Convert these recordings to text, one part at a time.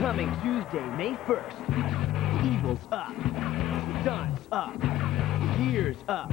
Coming Tuesday, May 1st. Evil's up. Stunts up. Gears up.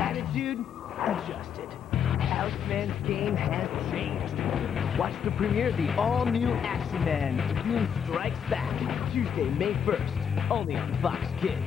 Attitude adjusted. Action Man's game has changed. Watch the premiere of the all-new Action Man, Doom Strikes Back, Tuesday, May 1st, only on Fox Kids.